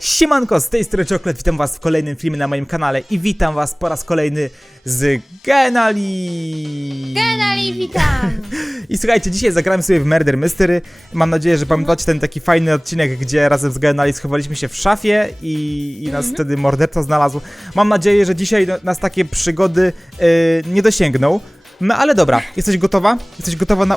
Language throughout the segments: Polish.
Siemanko, z tej strony Czoklet, witam was w kolejnym filmie na moim kanale i witam was po raz kolejny z Genali! Genali, witam! I słuchajcie, dzisiaj zagramy sobie w Murder Mystery. Mam nadzieję, że pamiętacie ten taki fajny odcinek, gdzie razem z Genali schowaliśmy się w szafie i, i nas wtedy morderca znalazł. Mam nadzieję, że dzisiaj nas takie przygody yy, nie dosięgną. No ale dobra, jesteś gotowa? Jesteś gotowa na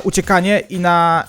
uciekanie i na...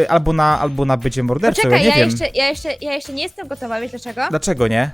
Yy, albo na albo na bycie mordercą, Poczekaj, ja nie ja wiem. jeszcze, ja, jeszcze, ja jeszcze nie jestem gotowa, wiesz dlaczego? Dlaczego nie?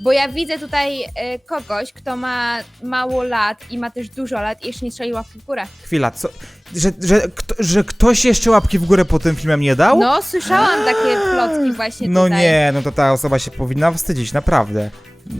Bo ja widzę tutaj e, kogoś, kto ma mało lat i ma też dużo lat i jeszcze nie strzelił łapki w górę. Chwila, co? Że, że, kto, że ktoś jeszcze łapki w górę po tym filmem nie dał? No, słyszałam takie plotki właśnie No tutaj. nie, no to ta osoba się powinna wstydzić, naprawdę.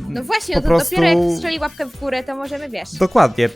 No właśnie, Po no to prostu- dopiero jak strzeli łapkę w górę, to możemy, wiesz. Dokładnie.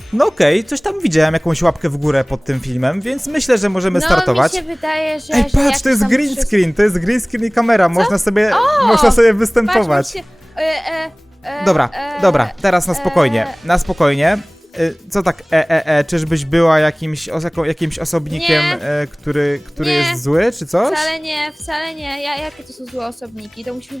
No okej, coś tam widziałem, jakąś łapkę w górę pod tym filmem, więc myślę, że możemy no, startować. mi się wydaje, że... Ej, że patrz, jak to jest tam green wszyscy- screen, to jest green screen i kamera, można sobie, O! można sobie Patrz, występować. mi się, e, e, e, Dobra, e, dobra, teraz na spokojnie, e, na spokojnie. Y, Co tak, e, e, e, czyżbyś była jakimś, os jakimś osobnikiem, Nie. e, który, który Nie. jest zły, czy coś? Wcale nie, wcale nie. Ja, jakie to są złe osobniki? To musisz mi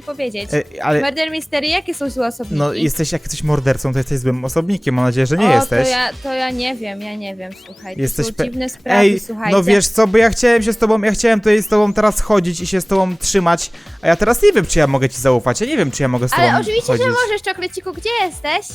powiedzieć. E, ale, Murder Mystery, jakie są złe osobniki? no jesteś, jak jesteś mordercą, to jesteś złym osobnikiem, mam nadzieję, że nie o, jesteś. To ja, to ja nie wiem, ja nie wiem, słuchaj. Jesteś to są dziwne sprawy, Ej, słuchajcie. no wiesz co, bo ja chciałem się z tobą, ja chciałem tutaj z tobą teraz chodzić i się z tobą trzymać, a ja teraz nie wiem, czy ja mogę ci zaufać, ja nie wiem, czy ja mogę z tobą Ale oczywiście, chodzić. że możesz, Czokleciku, gdzie jesteś?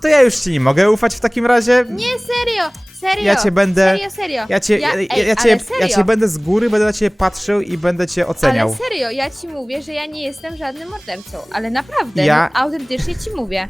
To ja już ci nie mogę ufać w takim razie. Nie, serio, serio. Ja cię będę- Serio, serio. Ja cię, ja, Ja- ja, ej, ja, cię, ale serio. ja cię będę z góry, będę na ciebie patrzył i będę cię oceniał. Ale serio, ja ci mówię, że ja nie jestem żadnym mordercą. Ale naprawdę, Ja- no, autentycznie ci mówię.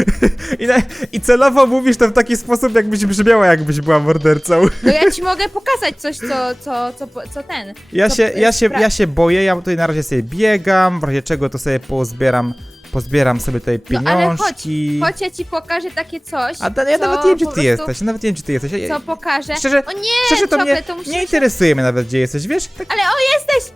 I, na, I celowo mówisz to w taki sposób, jakbyś brzmiała, jakbyś była mordercą. No ja ci mogę pokazać coś, co, co, co, co ten. Ja co się, ja, się, ja się boję, ja tutaj na razie sobie biegam, w razie czego to sobie pozbieram, pozbieram sobie tutaj No ale chodź, pieniążki. chodź, ja ci pokażę takie coś, A ta, ja co nawet nie wiem, gdzie po ty prostu- jesteś, ja nawet nie wiem, gdzie ty jesteś. Ja, co pokażę. Szczerze- o nie, Szczerze to mnie to nie się- interesuje mnie nawet, gdzie jesteś, wiesz? Tak, Ale o, jesteś,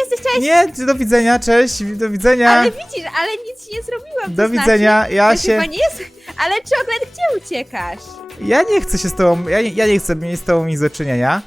jesteś, cześć. nie, do widzenia, cześć, do widzenia. Ale widzisz, ale nic ci nie zrobiłam. to Do znaczy, widzenia, ja że się... Chyba nie jest... Ale czoklet, gdzie uciekasz? Ja nie chcę się z tobą, ja nie, ja nie chcę mieć z tobą nic do czynienia.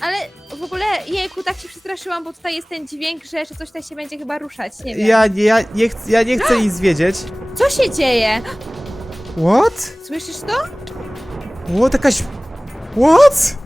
Ale w ogóle, jejku, tak się przestraszyłam, bo tutaj jest ten dźwięk, że, coś tam się będzie chyba ruszać, nie wiem. Ja, ja, nie, chcę, ja nie chcę nic wiedzieć. Co się dzieje? What? Słyszysz to? What? Jakaś... What?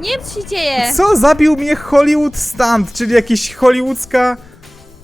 Nie wiem, co się dzieje. Co? Zabił mnie Hollywood Stunt, czyli jakiś hollywoodzka...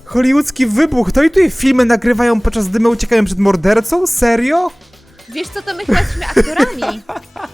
Hollywoodzki wybuch. To i tutaj filmy nagrywają podczas gdy my uciekają przed mordercą? Serio? Wiesz co, to my chyba jesteśmy aktorami.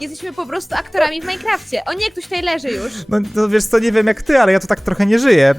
Jesteśmy po prostu aktorami w Minecrafcie. O nie, ktoś tutaj leży już. No, no wiesz co, nie wiem jak ty, ale ja to tak trochę nie żyję.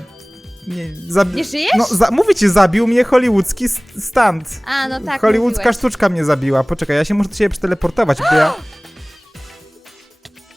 Nie, zabi- Nie żyjesz? No, za- mówię ci, zabił mnie hollywoodzki s- stunt. A, no tak, Hollywoodzka mówiłeś. sztuczka mnie zabiła. Poczekaj, ja się muszę do ciebie przeteleportować, bo ja...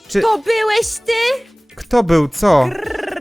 Czy... To byłeś ty? Kto był? Co?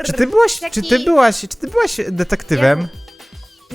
Czy ty byłaś, czy ty Taki- byłaś, czy ty byłaś detektywem?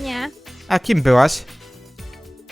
Nie, A kim byłaś?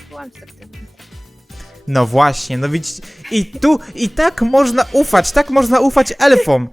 byłam detektywem. No właśnie, no widzicie. I tu, i tak można ufać, tak można ufać elfom.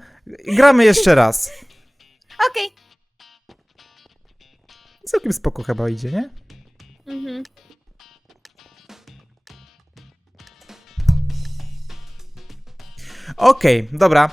Gramy jeszcze raz. Okej. Całkiem spoko chyba idzie, nie? Mhm. Okej, dobra.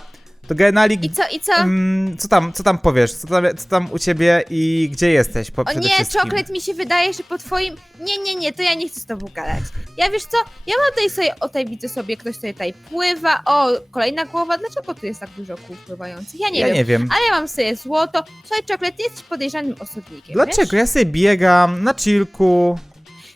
To Genalik, I co, i co? mm, co tam, co tam powiesz? Co tam, co tam u ciebie i gdzie jesteś? Po, O nie, wszystkim? czoklet mi się wydaje, że po twoim... Nie, nie, nie, to ja nie chcę z tobą gadać. Ja wiesz co, ja mam tutaj sobie, o tutaj widzę sobie, ktoś sobie tutaj pływa, o, kolejna głowa, dlaczego tu jest tak dużo kół pływających? Ja nie ja wiem. nie wiem. Ale ja mam sobie złoto. Słuchaj, czoklet, jesteś podejrzanym osobnikiem, Dlaczego? Wiesz? Ja sobie biegam na chillku.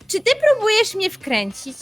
Czy ty próbujesz mnie wkręcić?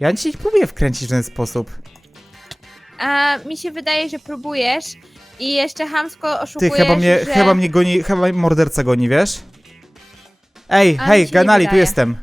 Ja nie próbuję wkręcić w ten sposób. A mi się wydaje, że próbujesz i jeszcze hamsko Ty, oszukujesz, chyba mnie, że... chyba mnie goni, chyba morderca goni, wiesz? Ej, A, mi hej, się nie Ganali, tu wydaje. jestem.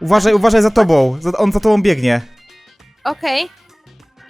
Uważaj, uważaj za tobą. Za, on za tobą biegnie. Okej.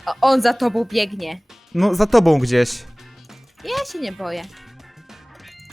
O, On za tobą biegnie. No, za tobą gdzieś. Ja się nie boję.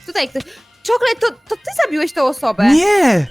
Tutaj ktoś... Czoklet, to, to ty zabiłeś tą osobę. Nie!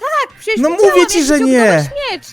Tak, przecież No widziałam, mówię ci, jak że nie. wyciągnąłeś miecz.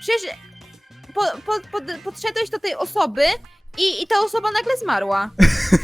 Przecież po, po, pod, podszedłeś do tej osoby i, i ta osoba nagle zmarła.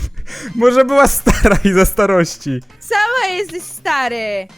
Może była stara i za starości. Sama jesteś stary.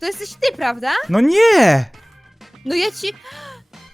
To jesteś ty, prawda? No nie! No ja ci...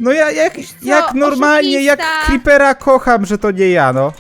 No ja jak, co, jak normalnie, jak oszukista. Creepera kocham, że to nie ja, no.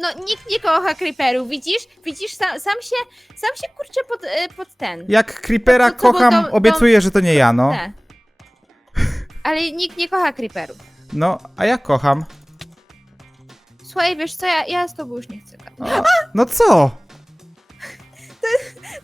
No nikt nie kocha creeperów, widzisz? Widzisz, sam, sam się, sam się kurczę pod, e, pod ten. Jak Creepera To kocham, dom- obiecuję, że to nie ja, no. Te. Ale nikt nie kocha creeperów. No, a ja kocham. Słuchaj, wiesz co, ja, ja z tobą już nie chcę gadać. No co?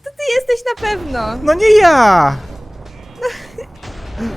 To ty jesteś na pewno. No nie ja!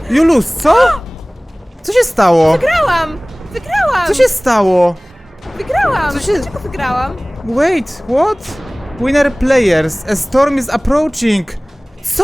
Julus, co? Co się stało? Wygrałam! Wygrałam! Co się stało? Wygrałam! co się- Dlaczego wygrałam? Wait, what? Winner players, a storm is approaching. Co?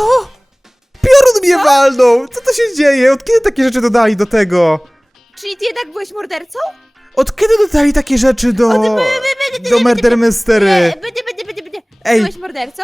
Piorun mnie walnął! Co to się dzieje? Od kiedy takie rzeczy dodali do tego? Czyli ty jednak byłeś mordercą? Od kiedy dodali takie rzeczy do... do Murder Mystery? Będzie, będzie, będzie, będzie. Ej. Byłeś mordercą?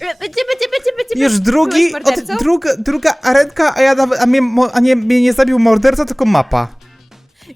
Będzie, będzie, będzie, będzie. Już drugi, Byłeś od, mordercą? druga, druga arenka, a ja nawet, a mnie, mo- a nie, mnie nie zabił morderca, tylko mapa.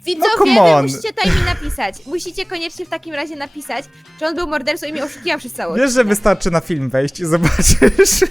Widzowie, No, come wy on. musicie tutaj mi napisać. Musicie koniecznie w takim razie napisać, że on był mordercą i mnie oszukiwał przez cały Wiesz, że wystarczy na film wejść i zobaczysz.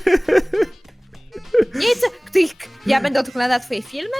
Nie, co? Ja będę odkładała twoje filmy?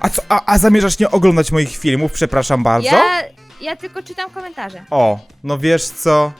A co, a, a zamierzasz nie oglądać moich filmów, przepraszam bardzo? Ja, ja tylko czytam komentarze. O, no wiesz co?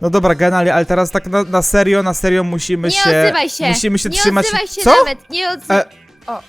No dobra, generalnie, ale teraz tak na, na serio, na serio musimy Nie się... odzywaj się! Musimy się nie trzymać... odzywaj się Co? nawet, nie odzywaj... E, O.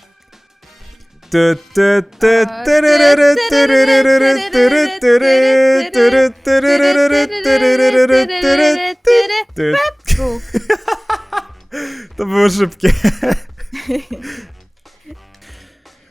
To było szybkie.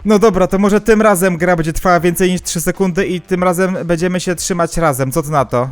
No dobra, to może tym razem gra będzie trwała więcej niż 3 sekundy i tym razem będziemy się trzymać razem. Co ty na to?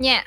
Nie,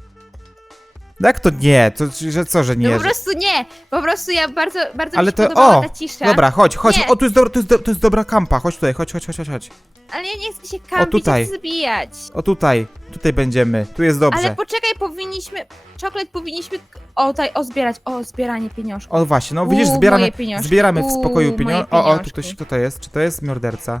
Jak to nie? To, że co, że no nie? po że... prostu nie. Po prostu ja bardzo, bardzo Ale mi się to... podobała O! ta cisza. Dobra, chodź, chodź. Nie. O, tu jest, do, tu, jest do, tu jest dobra kampa. Chodź tutaj, chodź, chodź, chodź, chodź. Ale ja nie chcę się kampić, tutaj. ja chcę zabijać. O tutaj, tutaj będziemy. Tu jest dobrze. Ale poczekaj, powinniśmy... Czoklet powinniśmy... O, tutaj, o, zbierać. O, zbieranie pieniążków. O właśnie, no widzisz, Uuu, zbieramy, moje pieniążki. zbieramy w Uuu, spokoju moje pieniądze. O, o, tu pieniążki. ktoś, kto to jest? Czy to jest morderca?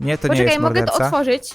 Nie, to nie Poczekaj, jest mogę to morderca. otworzyć.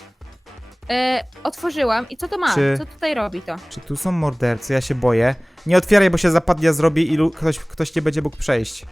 E, otworzyłam. I co to ma? Czy- Co tutaj robi to? Czy tu są mordercy? Ja się boję. Nie otwieraj, bo się zapadnie, zrobi i lu- ktoś, ktoś nie będzie mógł przejść.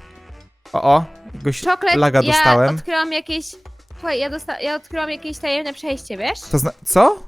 O, o, jakiegoś Czoklet, laga ja dostałem. odkryłam jakieś... Słuchaj, ja, dosta... ja odkryłam jakieś tajemne przejście, wiesz? To zna... Co?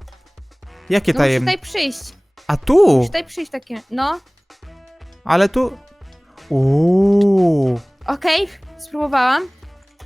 Jakie No musisz tajemne? tutaj przyjść. A tu! Musisz tutaj przyjść takie... No, Ale tu... Uuu. okej, spróbowałam.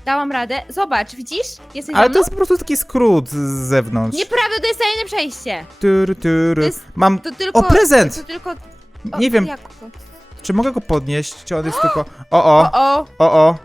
Dałam radę. Zobacz, widzisz? Jesteś Ale za to mną? jest po prostu taki skrót z zewnątrz. Nieprawda, to jest tajemne przejście. Tyry. To jest- Mam... To tylko... O, prezent! To tylko... O, Nie wiem. Jak to? Czy mogę go podnieść? Czy on jest tylko... O, o, O, o, o, o.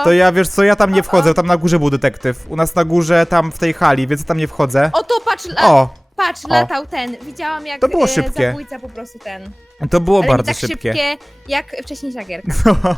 o. To ja, wiesz co, ja tam nie wchodzę, tam na górze był detektyw. U nas na górze, tam w tej hali, więc tam nie wchodzę. O, to patrz, la... O, patrz, latał ten. Widziałam jak To było e, szybkie. zabójca po prostu ten. to było Ale nie bardzo tak szybkie. jak wcześniejsza gierka. No.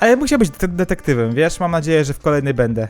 Ale musiał być de- detektywem, wiesz? Mam nadzieję, że w kolejnej będę.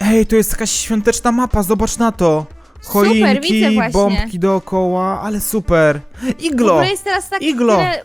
Ej, to jest jakaś świąteczna mapa, zobacz na to. Super, widzę Choinki, właśnie. bombki dookoła, ale super. W Iglo! ogóle jest teraz tak Iglo. tyle,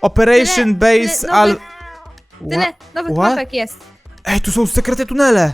Operation tyle Base nowych- Al... tyle nowych What? mapek jest. Ej, tu są sekretne tunele!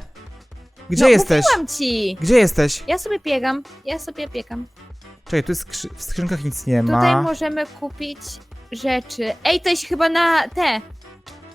Gdzie no, jesteś? Mówiłam ci. Gdzie jesteś? Ja sobie biegam, ja sobie biegam. Czekaj, tu jest skrzy... w skrzynkach nic nie ma. Tutaj możemy kupić rzeczy. Ej, to się chyba na te.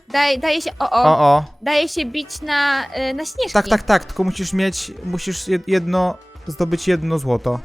Daj, daje się. O, o, O, o. Daje się bić na, y, na śnieżki. Tak, tak, tak, tylko musisz mieć, musisz jed- jedno, zdobyć jedno złoto.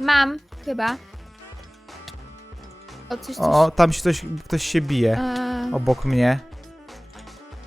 Mam, chyba. O, coś, coś. O, tam się coś, ktoś się bije E, obok mnie.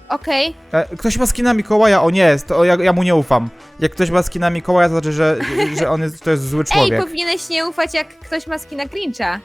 Okej. E, ktoś ma skina Mikołaja, o nie, to ja, ja mu nie ufam. Jak ktoś ma skina Mikołaja, to znaczy, że, że on jest, to jest zły Ej, człowiek. powinieneś nie ufać, jak ktoś ma skina Grincha.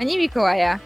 A nie Mikołaja.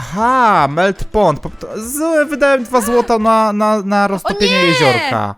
Aha, Melt Pond. Po- to- z- Wydałem dwa złota na, na, na roztopienie nie! jeziorka.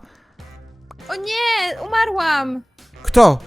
O nie, umarłam. Kto?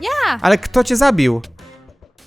Ja. Ale kto cię zabił?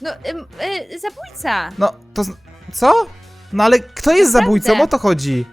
No, ym, y, zabójca. No, to... z- Co? No ale kto jest Naprawdę. zabójcą? O to chodzi.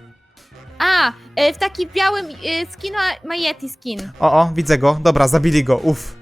A, y, w taki białym y, skin ma, ma Yeti skin. O, o, widzę go. Dobra, zabili go. Uff.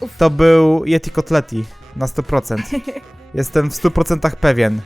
Uf. To był Yeti Kotleti. Na 100%. Jestem w 100% pewien.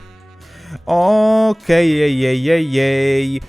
Okej, jej, jej, jej, jej.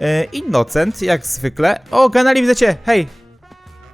E, Innocent, jak zwykle. O, kanali widzę cię. Hej.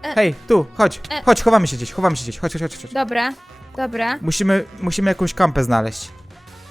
E. Hej, tu, chodź. E. Chodź, chowamy się gdzieś, chowamy się gdzieś. Chodź, chodź, chodź. chodź. Dobra, dobra. Musimy, musimy jakąś kampę znaleźć.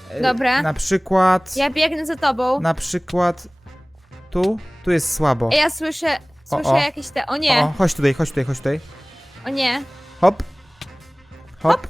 E, Dobra. Na przykład... Ja biegnę za tobą. Na przykład... Tu? Tu jest słabo. Ej, ja słyszę, słyszę o. jakieś te... O O, nie, o, chodź tutaj, chodź tutaj, chodź tutaj. o nie. Hop. Hop.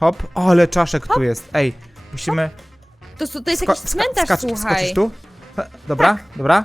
Hop. O, ale czaszek tu jest. Ej, musimy... To, to jest Sko- jakiś cmentarz, skacz- słuchaj. Tu? Dobra, dobra.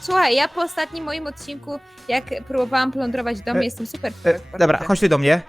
Słuchaj, ja po ostatnim moim odcinku, jak próbowałam plądrować dom, E, jestem super. E, dobra, chodź tu do mnie.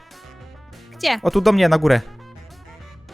Gdzie? O, tu do mnie, na górę.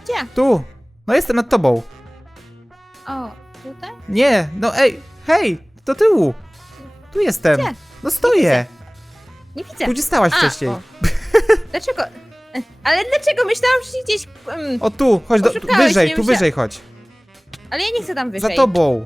Gdzie? Tu. No jestem nad tobą. O, tutaj? Nie, no ej, hej, do tyłu. Tu jestem. Gdzie? No stoję. Nie widzę. Tu gdzie stałaś A, wcześniej. o. Dlaczego? Ale dlaczego? Myślałam, że gdzieś... Mm, O tu, chodź do, tu Oszukałeś wyżej, tu myśla- wyżej chodź. Ale ja nie chcę tam wyżej. Za tobą.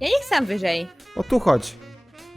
Ja nie chcę tam wyżej. O tu chodź.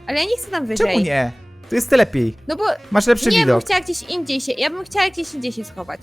Ale ja nie chcę tam wyżej. Czemu nie? Tu jest lepiej. No bo Masz lepszy nie, bym widok. chciała gdzieś indziej się... Ja bym chciała gdzieś indziej się schować.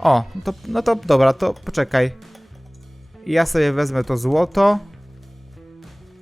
O, no to, no to dobra, to poczekaj. Ja sobie wezmę to złoto.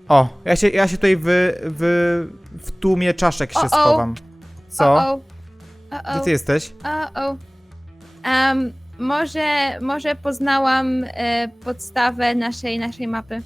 O, ja się, ja się tutaj w, w, w tłumie czaszek się O, o. schowam. Co? O, o. O, Gdzie ty jesteś? O, o. Um, może, może poznałam e, podstawę naszej, naszej mapy.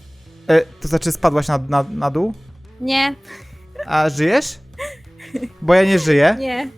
E, to znaczy spadłaś na, na, na dół? Nie, A żyjesz? Bo ja nie żyję. nie.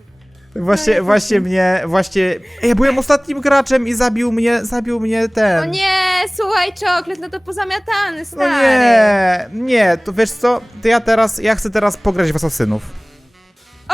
Właśnie, No, właśnie mnie, właśnie... Ja byłem ostatnim graczem i zabił mnie, zabił mnie ten... O nie, słuchaj, czoklet, no to pozamiatany, No stary. nie, nie, to wiesz co, to ja teraz, ja chcę teraz pograć w asasynów.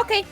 Okej,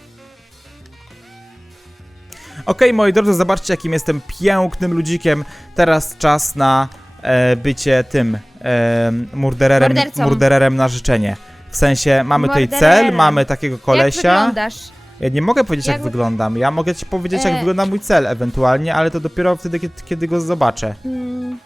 Okej, moi drodzy, zobaczcie jakim jestem pięknym ludzikiem. Teraz czas na e, bycie tym e, murdererem, Mordercą. murdererem na życzenie. W sensie, mamy tutaj cel, mamy takiego jak kolesia. wyglądasz? Ja nie mogę powiedzieć jak, Jak wy- wyglądam, ja mogę ci powiedzieć jak E. wygląda mój cel ewentualnie, ale to dopiero wtedy, kiedy, kiedy go zobaczę. Mm,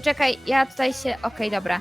poczekaj, ja tutaj się... Okej, dobra.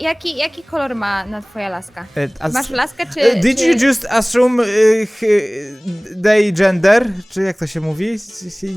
Jaki, jaki kolor ma na twoja laska? E, a z- Masz laskę, czy... e, Did czy... you just assume y, ch- they gender? Czy jak to się mówi?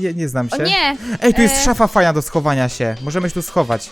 Nie, nie znam O się. nie! Ej, tu jest E. szafa fajna do schowania się. Możemy się tu schować.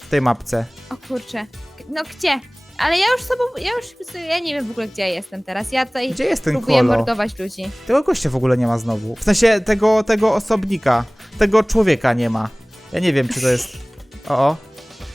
W tej mapce. O kurczę. No gdzie? Ale ja już sobą... Ja już... Ja nie wiem w ogóle, gdzie ja jestem teraz. Ja tutaj Gdzie jest ten próbuję kolo? mordować ludzi. Tego gościa w ogóle nie ma znowu. W sensie tego, tego osobnika. Tego człowieka nie ma. Ja nie wiem, czy to jest... O, o.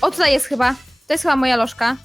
O, tutaj jest chyba. To jest chyba moja lożka.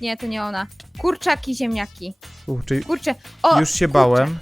Nie, to nie ona. Kurczaki, ziemniaki. U, czyli Kurczę. O, już się bałem.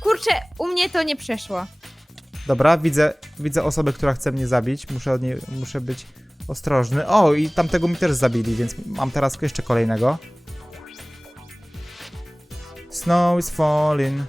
kurczę, u mnie to nie przeszło. Dobra, widzę, widzę osobę, która chce mnie zabić. Muszę od niej, muszę być ostrożny. O, i tamtego mi też zabili, więc mam teraz jeszcze kolejnego. Snow is falling.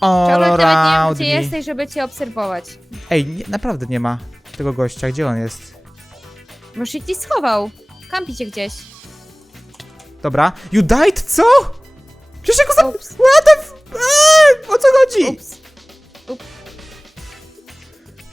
All nawet nie wiem, around gdzie me. jesteś, żeby cię obserwować. Ej, nie, naprawdę nie ma tego gościa. Gdzie on jest? Może się gdzieś schował. Kampi cię gdzieś. Dobra. You died? Co? Przecież ja go za... Ups, What the f... Eee, o co chodzi? ups.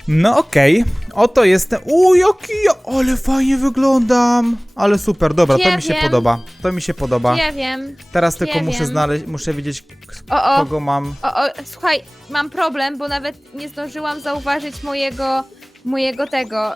No okej. Oto jestem... U, jaki... ja- Ale fajnie wyglądam. Ale super, dobra, to Ja mi się wiem. podoba. To mi się podoba. Ja wiem. Teraz tylko ja muszę wiem. znaleźć, muszę wiedzieć, k- O, o, kogo mam. o, o, słuchaj, mam problem, bo nawet nie zdążyłam zauważyć mojego, mojego tego.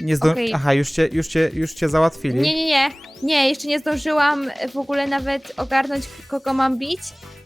Nie zdo... okej. Aha, już cię, już cię, już cię załatwili. Nie, nie, nie. Nie, jeszcze nie zdążyłam w ogóle nawet ogarnąć, kogo mam bić,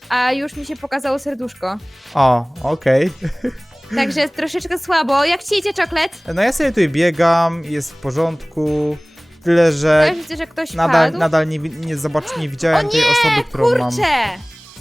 a już mi się pokazało serduszko. O, okej. Także troszeczkę słabo. Jak ci idzie czoklet? No ja sobie tutaj biegam, jest w porządku. Tyle, że Ja widzę, że ktoś nadal, padł. nadal nie, wi- nie zobacz, nie widziałem tej osoby, którą mam. kurczę!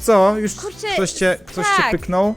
Co? Już Kurczę, ktoś cię, ktoś cię tak. pyknął?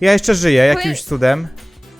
Ja jeszcze żyję, jakimś cudem.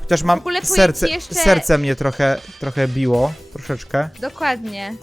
Chociaż mam W ogóle serce, jeszcze- serce mnie trochę, trochę biło, troszeczkę. Dokładnie.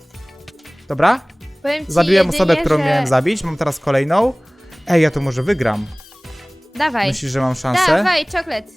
Dobra? Powiem ci Zabiłem jedynie, osobę, którą że... miałem zabić, mam teraz kolejną. Ej, ja to może wygram. Dawaj, Myślisz, że mam szansę? dawaj, czoklet.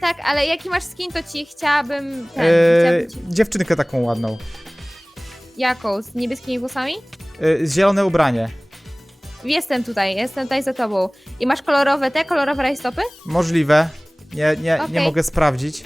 Tak, ale jaki masz skin, to ci chciałabym ten, Eee, chciałabym ci... dziewczynkę taką ładną. Jaką? Z niebieskimi włosami? Yy, zielone ubranie. Jestem tutaj, jestem tutaj za tobą. I masz kolorowe te, kolorowe rajstopy? Możliwe. Nie, nie, nie Okej. mogę sprawdzić.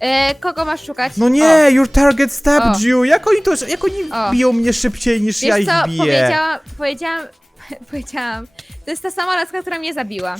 E, kogo masz szukać? No nie, your target stabbed O. you! Jak oni to, jak oni O. biją mnie szybciej niż ja Wiesz ich co, biję? powiedziałam, powiedziałam, powiedziałam. To jest ta sama laska, która mnie zabiła.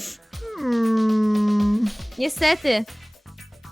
Mm, Niestety.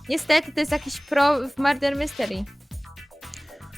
Niestety, to jest jakiś pro w Murder Mystery.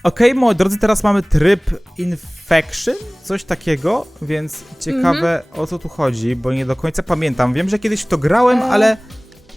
Okej, moi drodzy, teraz mamy tryb infection, coś takiego, więc ciekawe o co tu chodzi, bo nie do końca pamiętam. Wiem, że kiedyś w to grałem, E. ale...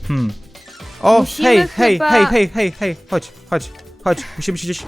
Hmm. O, Musimy hej, hej, chyba- hej, hej, hej, hej, chodź, chodź, chodź, musimy się gdzieś...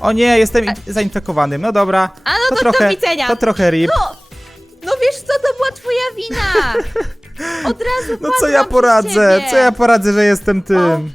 O nie, jestem in- zainfekowanym. No dobra. A no To do widzenia. to trochę rip. No, no wiesz co, to była twoja wina. Od razu No co padłam ja przez poradzę? ciebie. Co ja poradzę, że jestem tym?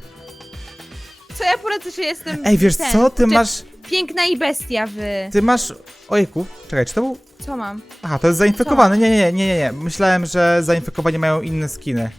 Co ja poradzę, że jestem Ej, wiesz ten, co? Ty masz... Piękna i bestia wy. Ty masz... Ojejku, czekaj, czy to był... Co mam? Aha, to jest zainfekowany. Nie, nie, nie, nie, nie, nie. Myślałem, że zainfekowani mają inne skiny.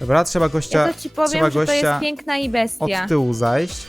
Dobra, trzeba gościa Ja to ci powiem, trzeba że to gościa jest piękna i bestia. od tyłu zajść.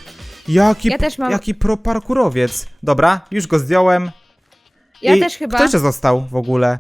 Jaki, Ja też mam- jaki pro parkurowiec. Dobra, już go zdjąłem. Ja I też chyba. Kto jeszcze został w ogóle?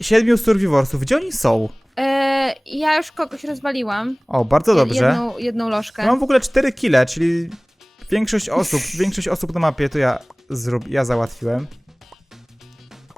Siedmiu survivorsów. Gdzie oni są? E, ja już kogoś rozwaliłam. O, bardzo dobrze. Jedną, jedną lożkę. Ja mam w ogóle cztery kile, czyli większość osób, większość osób na mapie to ja zrób, ja załatwiłem.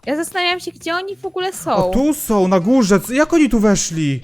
Ja zastanawiam się, gdzie oni w ogóle są. O, tu są, na górze. Jak oni tu weszli?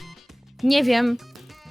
Nie wiem.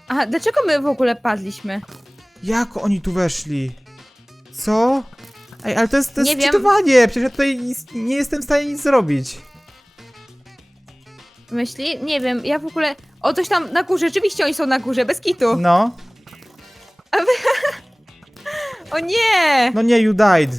Aha, dlaczego my w ogóle padliśmy? Jak oni tu weszli? Co? Ej, ale to jest, to jest Nie wiem. cheatowanie, przecież ja tutaj nic, nie jestem w stanie nic zrobić. Myśli? Nie wiem, ja w ogóle... O, coś tam na górze, rzeczywiście oni są na górze, bez kitu. No, O nie! no nie, you died.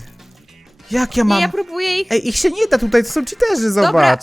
Jak ja Nie, mam... ja próbuję ich... Ej, ich się nie da tutaj, to są cheaterzy, zobacz.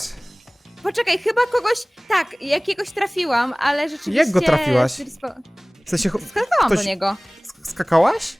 Poczekaj, chyba kogoś... Tak, jakiegoś trafiłam, ale rzeczywiście... Jak go trafiłaś? W sensie, Skakałam Ktoś- do niego. sk- skakałaś?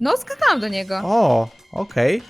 No, skakałam do niego. O, okej.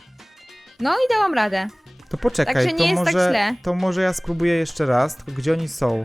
No i dałam radę. To poczekaj, Także to nie jest tak może, źle. to może ja spróbuję jeszcze raz, tylko gdzie oni są?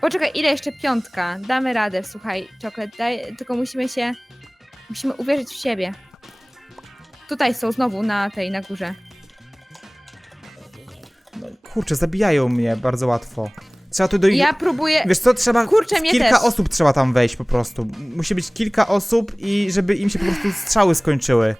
Poczekaj, ile jeszcze piątka? Damy radę, słuchaj, czoklet, daj, tylko musimy się... Musimy uwierzyć w siebie. Tutaj są znowu, na tej, na górze. No, kurczę, zabijają mnie bardzo łatwo. Trzeba tu do... Ja próbuję... Wiesz co, trzeba... Kurczę, mnie kilka też. osób trzeba tam wejść po prostu. Musi być kilka osób i żeby im się po prostu strzały skończyły.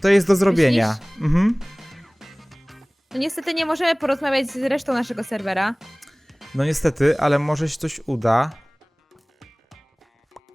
To jest do zrobienia. Mhm. No niestety nie możemy porozmawiać z resztą naszego serwera. No niestety, ale może się coś uda.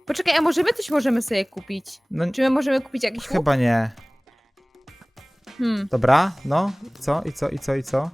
Poczekaj, a może my coś możemy sobie kupić? No Czy my możemy kupić jakiś łuk? chyba nie. Hmm. Dobra, no. Co? I co? I co? I co?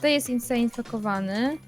To jest in- zainfekowany.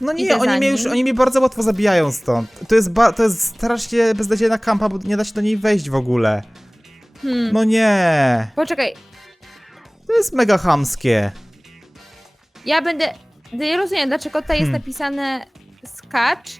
No nie, Idę oni mnie już, oni mnie bardzo łatwo zabijają stąd. To jest, ba, to jest strasznie beznadziejna kampa, bo nie da się do niej wejść w ogóle. Hmm. No nie. Poczekaj, To jest mega chamskie. ja będę... Nie rozumiem, dlaczego tutaj jest Hmm. napisane skacz,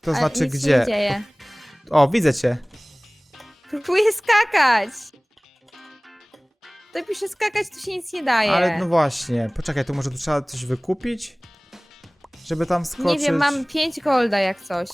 To znaczy nic się gdzie? nie dzieje. O, widzę cię. Próbuję skakać! To pisze skakać, to się nic nie daje. Ale no właśnie, poczekaj, to może tu trzeba coś wykupić? Żeby tam skoczyć. nie wiem, mam 5 golda jak coś.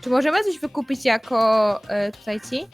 Czy możemy coś wykupić jako y, tutaj ci?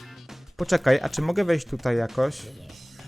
Poczekaj, a czy mogę wejść tutaj jakoś?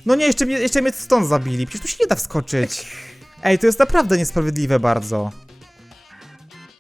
No nie, jeszcze mnie, jeszcze mnie stąd zabili, przecież tu się nie da wskoczyć. Ej, to jest naprawdę niesprawiedliwe bardzo.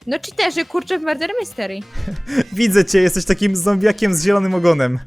No cheaterzy, kurczę w Murder Mystery. Widzę cię, jesteś takim zombiakiem z zielonym ogonem.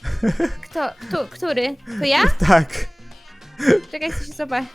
Kto, kto, który? To ja? Tak. Czekaj, chcę się zobaczyć.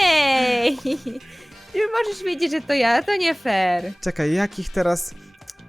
Hej! Ty możesz wiedzieć, że to ja, to nie fair. Czekaj, jakich teraz...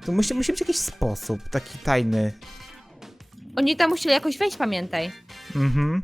Tu musi, musi być jakiś sposób, taki tajny. Oni tam musieli jakoś wejść, pamiętaj. Mhm.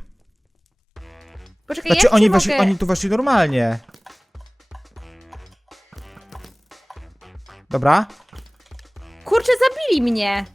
Poczekaj, Znaczy jak oni, weszli, mogę... oni tu weszli normalnie. Dobra. Kurczę, zabili mnie!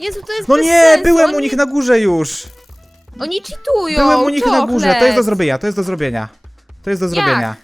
Jezu, to jest No bez nie, sensu. byłem oni, u nich na górze już. Oni cheatują, Byłem u nich na górze, to jest do zrobienia, to jest do zrobienia. To jest do zrobienia.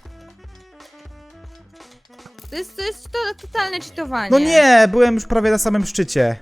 To jest, to jest to, totalne cheatowanie. No nie, byłem już prawie na samym szczycie.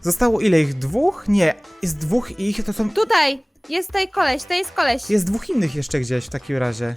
Zostało ile ich? Dwóch? Nie, jest dwóch ich, to są... Tutaj, jest tutaj koleś, to jest koleś. Jest dwóch innych jeszcze gdzieś w takim razie.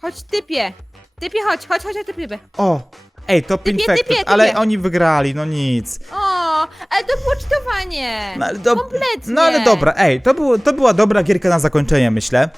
Chodź, typie. Typie, chodź, chodź, chodź, typie. O! Ej, top Typie, infected, typie, ale oni wygrali, no nic. O, ale to było. No ale. Kompletnie. no ale dobra, ej, to, było, to była dobra gierka na zakończenie, myślę.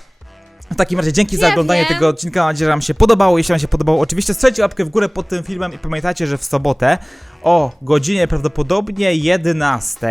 W takim razie dzięki za oglądanie tego odcinka, mam nadzieję, że wam się podobało. Jeśli wam się podobało, oczywiście strzelcie łapkę w górę pod tym filmem i pamiętajcie, że w sobotę o godzinie prawdopodobnie 11,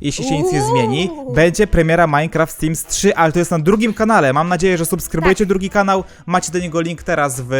jeśli się nic nie Uuu. zmieni, będzie premiera Minecraft Teams 3, ale to jest na drugim kanale. Mam nadzieję, że subskrybujecie Tak. drugi kanał. Macie do niego link teraz w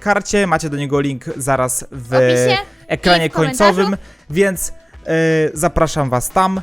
karcie, macie do niego link zaraz w, opisie ekranie i w komentarzu. końcowym, więc yy, zapraszam was tam.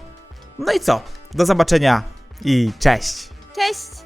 No i co? Do zobaczenia i cześć! Cześć.